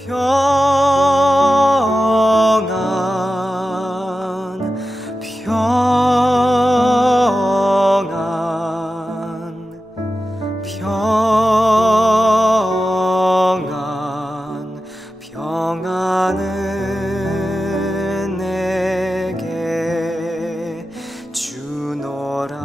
평안 평안 평안 평안은 내게 주노라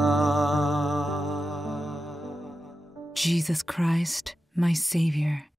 Jesus Christ, my Savior.